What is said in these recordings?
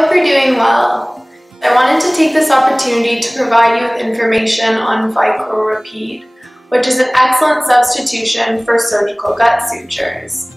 hope you're doing well. I wanted to take this opportunity to provide you with information on Vicryl Rapide, which is an excellent substitution for surgical gut sutures.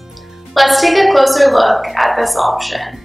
Let's take a closer look at this option.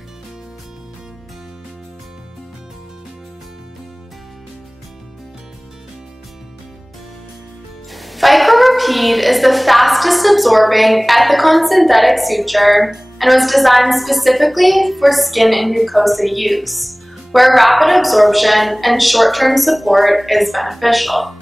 Vicryl is the fastest absorbing Ethicon synthetic suture and was designed specifically for skin and mucosa use, where rapid absorption and short-term support is beneficial.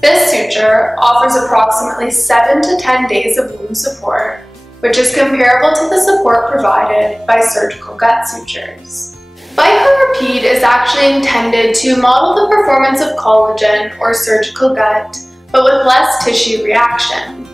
This suture offers approximately 7 to 10 days of wound support, which is comparable to the support provided by surgical gut sutures. Vicryl Rapide is actually intended to model the performance of collagen or surgical gut, but with less tissue reaction.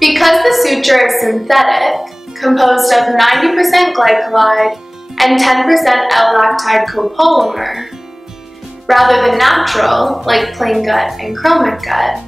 Because the suture is synthetic, composed of 90% glycolide and 10% L-lactide copolymer, rather than natural, like plain gut and chromic gut,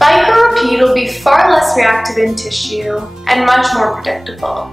Vicryl will be far less reactive in tissue and much more predictable.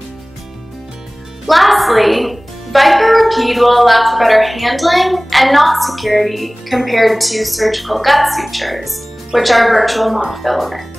Lastly, Vicryl Rapide will allow for better handling and knot security compared to surgical gut sutures, which are virtual monofilament.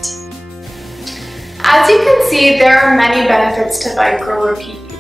As you can see, there are many benefits to Vicryl Rapide,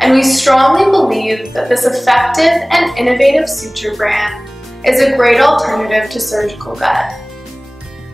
and we strongly believe that this effective and innovative suture brand is a great alternative to surgical gut.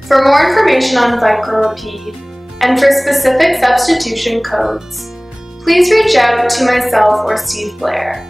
For more information on Vicryl Rapide and for specific substitution codes, please reach out to myself or Steve Blair.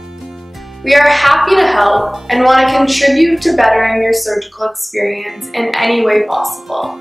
We are happy to help and want to contribute to bettering your surgical experience in any way possible.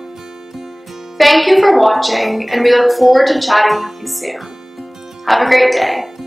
Thank you for watching and we look forward to chatting with you soon. Have a great day.